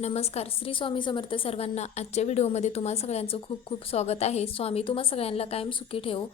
नमस्कार श्री स्वामी समर्थ सर्वांना आजच्या व्हिडिओमध्ये तुम्हा सगळ्यांचं खूप खूप स्वागत आहे. स्वामी तुम्हा सगळ्यांना कायम सुखी ठेवो.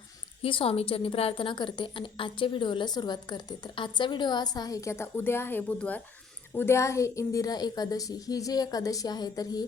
ही स्वामीचरणी प्रार्थना करते आणि आजच्या व्हिडिओला सुरुवात करते. तर आजचा व्हिडिओ असा आहे की आता उद्या आहे बुधवार. उद्या आहे इंदिरा एकादशी. ही जी एकादशी आहे तर ही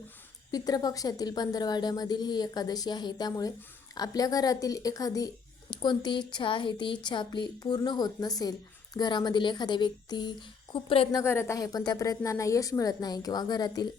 पितृपक्षातील पंधरवाड्यामधील ही एकादशी आहे. त्यामुळे आपल्या घरातील एखादी कोणती इच्छा आहे ती इच्छा आपली पूर्ण होत नसेल. घरामधील एखाद्या व्यक्ती खूप प्रयत्न करत आहे पण त्या प्रयत्नांना यश मिळत नाही किंवा घरातील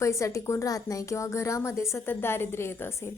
पैसा टिकून राहत नाही किंवा घरामध्ये सतत दारिद्र्य येत असेल.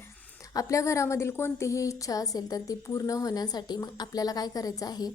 आपल्या घरामधील कोणतीही इच्छा असेल तर ती पूर्ण होण्यासाठी मग आपल्याला काय करायचं आहे?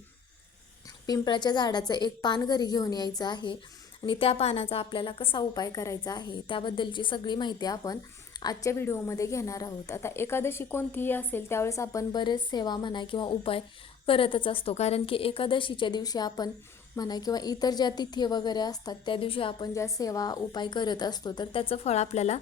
पिंपळाच्या झाडाचं एक पान घरी घेऊन यायचं आहे आणि त्या पानाचा आपल्याला कसा उपाय करायचा आहे त्याबद्दलची सगळी माहिती आपण आजच्या व्हिडिओमध्ये घेणार आहोत. आता एकादशी कोणतीही असेल त्यावेळेस आपण बरेच सेवा म्हणा किंवा उपाय करतच असतो. कारण की एकादशीच्या दिवशी आपण म्हणा किंवा इतर ज्या तिथी वगैरे असतात त्या दिवशी आपण ज्या सेवा उपाय करत असतो तर त्याचं फळ आपल्याला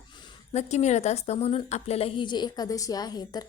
नक्की मिळत असतं. म्हणून आपल्याला ही जी एकादशी आहे तर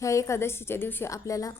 ह्या एकादशीच्या दिवशी आपल्याला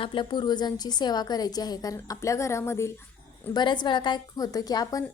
आपल्या पूर्वजांची सेवा करायची आहे. कारण आपल्या घरामधील बऱ्याच वेळा काय होतं की आपण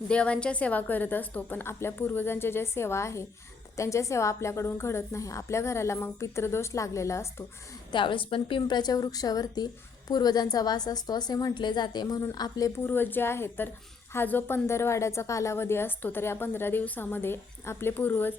देवांच्या सेवा करत असतो पण आपल्या पूर्वजांच्या ज्या सेवा आहे त्यांच्या सेवा आपल्याकडून घडत नाही. आपल्या घराला मग पितृदोष लागलेला असतो. त्यावेळेस पण पिंपळाच्या वृक्षावरती पूर्वजांचा वास असतो असे म्हटले जाते. म्हणून आपले पूर्वज जे आहेत तर हा जो पंधरवाड्याचा कालावधी असतो तर या पंधरा दिवसामध्ये आपले पूर्वज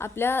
आपल्या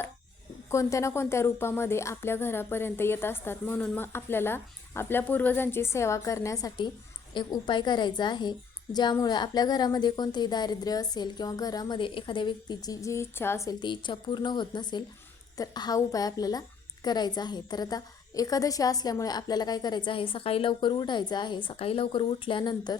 कोणत्या ना कोणत्या रूपामध्ये आपल्या घरापर्यंत येत असतात. म्हणून मग आपल्याला आपल्या पूर्वजांची सेवा करण्यासाठी एक उपाय करायचा आहे. ज्यामुळे आपल्या घरामध्ये कोणतेही दारिद्र्य असेल किंवा घरामध्ये एखाद्या व्यक्तीची जी इच्छा असेल ती इच्छा पूर्ण होत नसेल तर हा उपाय आपल्याला करायचा आहे. तर आता एकादशी असल्यामुळे आपल्याला काय करायचं आहे? सकाळी लवकर उठायचं आहे. सकाळी लवकर उठल्यानंतर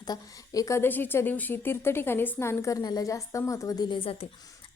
आता एकादशीच्या दिवशी तीर्थ ठिकाणी स्नान करण्याला जास्त महत्त्व दिले जाते.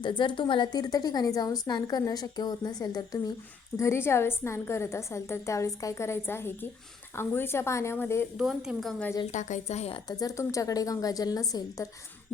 तर जर तुम्हाला तीर्थ ठिकाणी जाऊन स्नान करणं शक्य होत नसेल तर तुम्ही घरी ज्यावेळेस स्नान करत असाल तर त्यावेळेस काय करायचं आहे की आंघोळीच्या पाण्यामध्ये दोन थेंब गंगाजल टाकायचं आहे. आता जर तुमच्याकडे गंगाजल नसेल तर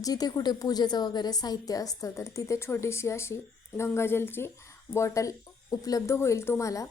जिथे कुठे पूजेचं वगैरे साहित्य असतं तर तिथे छोटीशी अशी गंगाजलची बॉटल उपलब्ध होईल तुम्हाला.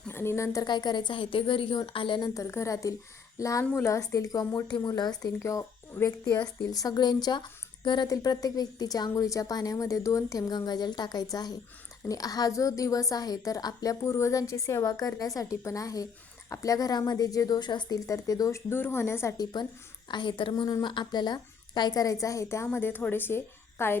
आणि नंतर काय करायचं आहे ते घरी घेऊन आल्यानंतर घरातील लहान मुलं असतील किंवा मोठी मुलं असतील किंवा व्यक्ती असतील सगळ्यांच्या घरातील प्रत्येक व्यक्तीच्या आंघोळीच्या पाण्यामध्ये दोन थेंब गंगाजल टाकायचं आहे. आणि हा जो दिवस आहे तर आपल्या पूर्वजांची सेवा करण्यासाठी पण आहे. आपल्या घरामध्ये जे दोष असतील तर ते दोष दूर होण्यासाठी पण आहे. तर म्हणून मग आपल्याला काय करायचं आहे? त्यामध्ये थोडेसे काळे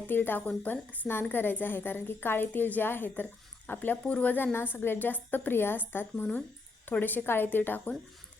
तीळ टाकून पण स्नान करायचं आहे. कारण की काळे तीळ जे आहे तर आपल्या पूर्वजांना सगळ्यात जास्त प्रिय असतात. म्हणून थोडेसे काळे तीळ टाकून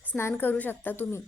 स्नान करू शकता तुम्ही.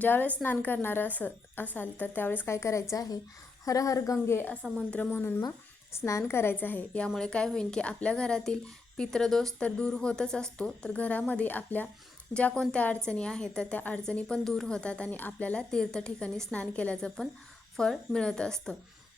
ज्यावेळेस स्नान करणार अस असाल तर त्यावेळेस काय करायचं आहे? हर हर गंगे असा मंत्र म्हणून मग स्नान करायचं आहे. यामुळे काय होईल की आपल्या घरातील पितृदोष तर दूर होतच असतो. तर घरामध्ये आपल्या ज्या कोणत्या अडचणी आहेत तर त्या अडचणी पण दूर होतात आणि आपल्याला तीर्थ ठिकाणी स्नान केल्याचं पण फळ मिळत असतं.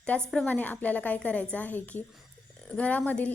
त्याचप्रमाणे आपल्याला काय करायचं आहे की घरामधील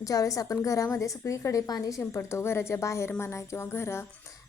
ज्यावेळेस आपण घरामध्ये सगळीकडे पाणी शिंपडतो घराच्या बाहेर म्हणा किंवा घरा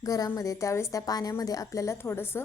घरामध्ये त्यावेळेस त्या पाण्यामध्ये आपल्याला थोडंसं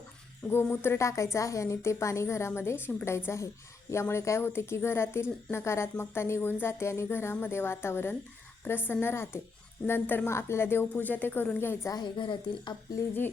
गोमूत्र टाकायचं आहे आणि ते पाणी घरामध्ये शिंपडायचं आहे. यामुळे काय होते की घरातील नकारात्मकता निघून जाते आणि घरामध्ये वातावरण प्रसन्न राहते. नंतर मग आपल्याला देवपूजा ते करून घ्यायचं आहे घरातील. आपली जी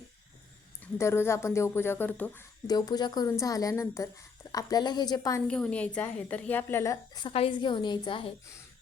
दररोज आपण देवपूजा करतो देवपूजा करून झाल्यानंतर तर आपल्याला हे जे पान घेऊन यायचं आहे तर हे आपल्याला सकाळीच घेऊन यायचं आहे.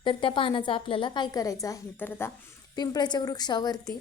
तर त्या पानाचं आपल्याला काय करायचं आहे? तर आता पिंपळाच्या वृक्षावरती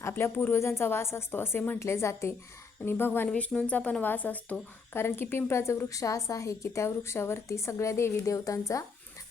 आपल्या पूर्वजांचा वास असतो असे म्हटले जाते आणि भगवान विष्णूंचा पण वास असतो. कारण की पिंपळाचं वृक्ष असं आहे की त्या वृक्षावरती सगळ्या देवी देवतांचा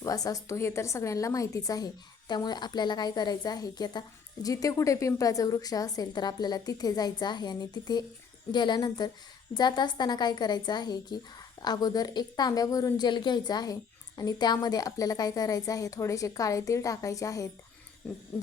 वास असतो हे तर सगळ्यांना माहितीच आहे. त्यामुळे आपल्याला काय करायचं आहे की आता जिथे कुठे पिंपळाचं वृक्ष असेल तर आपल्याला तिथे जायचं आहे आणि तिथे गेल्यानंतर जात असताना काय करायचं आहे की अगोदर एक तांब्यावरून जेल घ्यायचं आहे आणि त्यामध्ये आपल्याला काय करायचं आहे थोडेसे काळे तेल टाकायचे आहेत.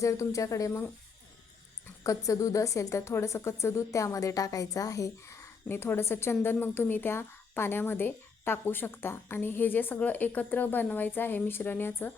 जर तुमच्याकडे मग कच्चं दूध असेल तर थोडंसं कच्चं दूध त्यामध्ये टाकायचं आहे आणि थोडंसं चंदन मग तुम्ही त्या पाण्यामध्ये टाकू शकता. आणि हे जे सगळं एकत्र बनवायचं आहे मिश्रण याचं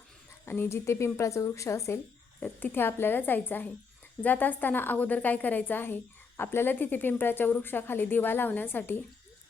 आणि जिथे पिंपळाचं वृक्ष असेल तर तिथे आपल्याला जायचं आहे. जात असताना अगोदर काय करायचं आहे? आपल्याला तिथे पिंपळाच्या वृक्षाखाली दिवा लावण्यासाठी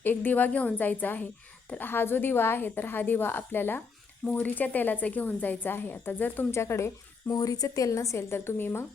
एक दिवा घेऊन जायचा आहे. तर हा जो दिवा आहे तर हा दिवा आपल्याला मोहरीच्या तेलाचं घेऊन जायचं आहे. आता जर तुमच्याकडे मोहरीचं तेल नसेल तर तुम्ही मग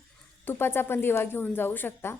तुपाचा पण दिवा घेऊन जाऊ शकता.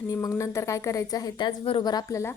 आणि मग नंतर काय करायचं आहे त्याचबरोबर आपल्याला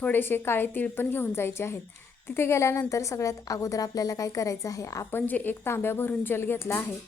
थोडेसे काळे तीळ पण घेऊन जायचे आहेत. तिथे गेल्यानंतर सगळ्यात अगोदर आपल्याला काय करायचं आहे आपण जे एक तांब्या भरून जल घेतला आहे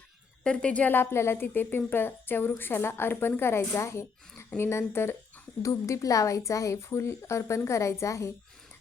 तर ते जल आपल्याला तिथे पिंपळाच्या वृक्षाला अर्पण करायचं आहे. आणि नंतर धूपदीप लावायचं आहे फूल अर्पण करायचं आहे.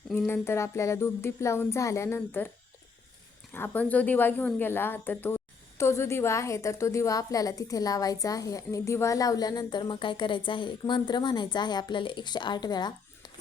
आणि नंतर आपल्याला धूपदीप लावून झाल्यानंतर आपण जो दिवा घेऊन गेला तर तो तो जो दिवा आहे तर तो दिवा आपल्याला तिथे लावायचा आहे. आणि दिवा लावल्यानंतर मग काय करायचं आहे? एक मंत्र म्हणायचा आहे आपल्याला एकशे आठ वेळा.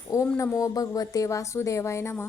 ओम नमो भगवते वासुदेवाय नम.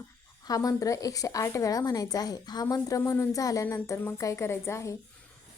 हा मंत्र एकशे आठ वेळा म्हणायचा आहे. हा मंत्र म्हणून झाल्यानंतर मग काय करायचं आहे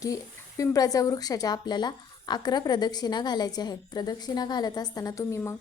की पिंपळाच्या वृक्षाच्या आपल्याला अकरा प्रदक्षिणा घालायच्या आहेत. प्रदक्षिणा घालत असताना तुम्ही मग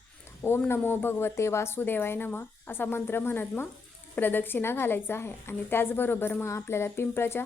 ओम नमो भगवते वासुदेवाय नम असा मंत्र म्हणत मग प्रदक्षिणा घालायचा आहे. आणि त्याचबरोबर मग आपल्याला पिंपळाच्या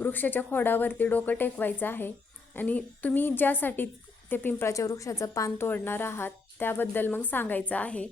वृक्षाच्या खोडावरती डोकं टेकवायचं आहे. आणि तुम्ही ज्यासाठी ते पिंपळाच्या वृक्षाचं पान तोडणार आहात त्याबद्दल मग सांगायचं आहे.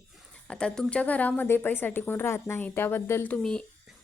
आता तुमच्या घरामध्ये पैसा टिकून राहत नाही त्याबद्दल तुम्ही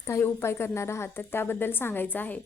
काही उपाय करणार आहात तर त्याबद्दल सांगायचं आहे.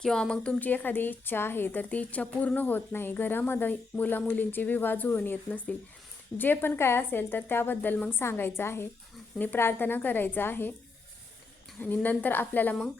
किंवा मग तुमची एखादी इच्छा आहे तर ती इच्छा पूर्ण होत नाही. घरामध्ये मुलामुलींची विवाह जुळून येत नसतील. जे पण काय असेल तर त्याबद्दल मग सांगायचं आहे. आणि प्रार्थना करायचं आहे. आणि नंतर आपल्याला मग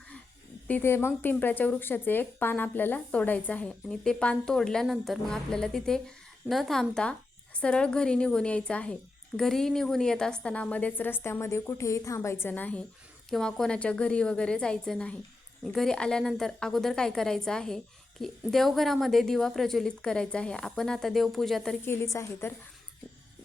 तिथे मग पिंपळाच्या वृक्षाचे एक पान आपल्याला तोडायचं आहे. आणि ते पान तोडल्यानंतर मग आपल्याला तिथे न थांबता सरळ घरी निघून यायचं आहे. घरी निघून येत असताना मध्येच रस्त्यामध्ये कुठेही थांबायचं नाही किंवा कोणाच्या घरी वगैरे जायचं नाही. घरी आल्यानंतर अगोदर काय करायचं आहे की देवघरामध्ये दिवा प्रज्वलित करायचा आहे. आपण आता देवपूजा तर केलीच आहे तर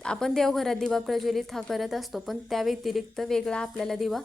आपण देवघरात दिवा प्रज्वलित हा करत असतो पण त्या व्यतिरिक्त वेगळा आपल्याला दिवा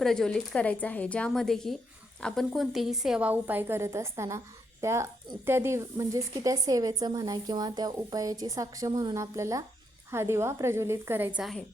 प्रज्वलित करायचा आहे ज्यामध्ये की आपण कोणतीही सेवा उपाय करत असताना त्या त्या दिव म्हणजेच की त्या सेवेचं म्हणा किंवा त्या उपायाची साक्ष म्हणून आपल्याला हा दिवा प्रज्वलित करायचा आहे.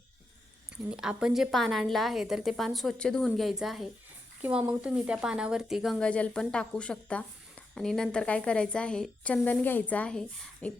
आणि आपण जे पान आणलं आहे तर ते पान स्वच्छ धुवून घ्यायचं आहे. किंवा मग तुम्ही त्या पानावरती गंगाजल पण टाकू शकता. आणि नंतर काय करायचं आहे चंदन घ्यायचं आहे. आणि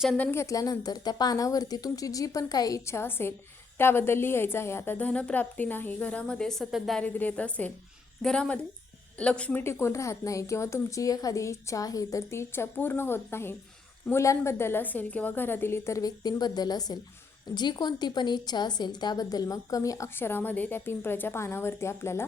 चंदन घेतल्यानंतर त्या पानावरती तुमची जी पण काय इच्छा असेल त्याबद्दल लिहायचं आहे. आता धनप्राप्ती नाही घरामध्ये सतत दारिद्र्य येत असेल घरामध्ये लक्ष्मी टिकून राहत नाही किंवा तुमची एखादी इच्छा आहे तर ती इच्छा पूर्ण होत नाही. मुलांबद्दल असेल किंवा घरातील इतर व्यक्तींबद्दल असेल जी कोणती पण इच्छा असेल त्याबद्दल मग कमी अक्षरामध्ये त्या पिंपळाच्या पानावरती आपल्याला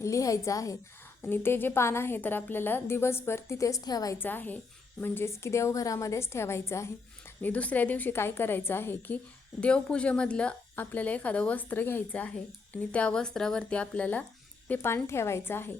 लिहायचं आहे. आणि ते जे पान आहे तर आपल्याला दिवसभर तिथेच ठेवायचं आहे. म्हणजेच की देवघरामध्येच ठेवायचं आहे. आणि दुसऱ्या दिवशी काय करायचं आहे की देवपूजेमधलं आपल्याला एखादं वस्त्र घ्यायचं आहे. आणि त्या वस्त्रावरती आपल्याला ते पान ठेवायचं आहे.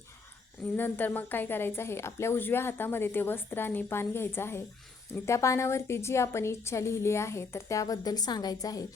आणि नंतर मग काय करायचं आहे? आपल्या उजव्या हातामध्ये ते वस्त्र आणि पान घ्यायचं आहे. आणि त्या पानावरती जी आपण इच्छा लिहिली आहे तर त्याबद्दल सांगायचं आहे.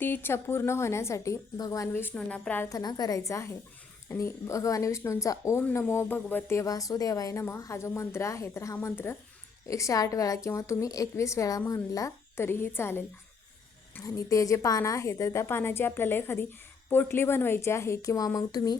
ती इच्छा पूर्ण होण्यासाठी भगवान विष्णूंना प्रार्थना करायचं आहे. आणि भगवान विष्णूंचा ओम नमो भगवते वासुदेवाय नम हा जो मंत्र आहे तर हा मंत्र एकशे आठ वेळा किंवा तुम्ही एकवीस वेळा म्हणला तरीही चालेल. आणि ते जे पानं आहे तर त्या पानाची आपल्याला एखादी पोटली बनवायची आहे किंवा मग तुम्ही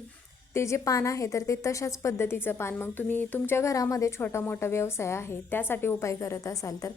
ते जे पान आहे तर ते तशाच पद्धतीचं पान. मग तुम्ही तुमच्या घरामध्ये छोटा मोठा व्यवसाय आहे त्यासाठी उपाय करत असाल तर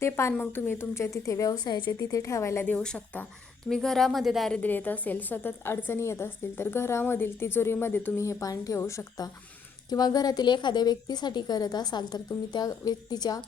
ते पान मग तुम्ही तुमच्या तिथे व्यवसायाचे तिथे ठेवायला देऊ शकता. तुम्ही घरामध्ये दारिद्र्य येत असेल सतत अडचणी येत असतील तर घरामधील तिजोरीमध्ये तुम्ही हे पान ठेवू शकता. किंवा घरातील एखाद्या व्यक्तीसाठी करत असाल तर तुम्ही त्या व्यक्तीच्या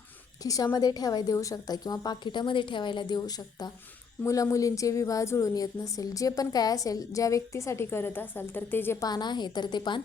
खिशामध्ये ठेवाय देऊ शकता किंवा पाकिटामध्ये ठेवायला देऊ शकता. मुलं मुलींचे विवाह जुळून येत नसेल. जे पण काय असेल ज्या व्यक्तीसाठी करत असाल तर ते जे पान आहे तर ते पान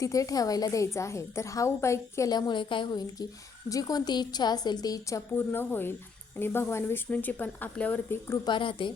तिथे ठेवायला द्यायचं आहे. तर हा उपाय केल्यामुळे काय होईल की जी कोणती इच्छा असेल ती इच्छा पूर्ण होईल आणि भगवान विष्णूंची पण आपल्यावरती कृपा राहते.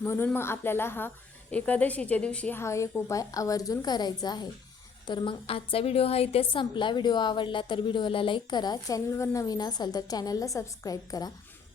म्हणून मग आपल्याला हा एकादशीच्या दिवशी हा एक उपाय आवर्जून करायचा आहे. तर मग आजचा व्हिडिओ हा इथेच संपला. व्हिडिओ आवडला तर व्हिडिओला लाईक करा. चॅनलवर नवीन असाल तर चॅनलला सबस्क्राईब करा.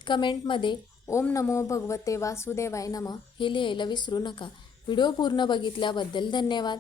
कमेंटमध्ये ओम नमो भगवते वासुदेवाय नम हे लिहायला विसरू नका व्हिडिओ पूर्ण बघितल्याबद्दल धन्यवाद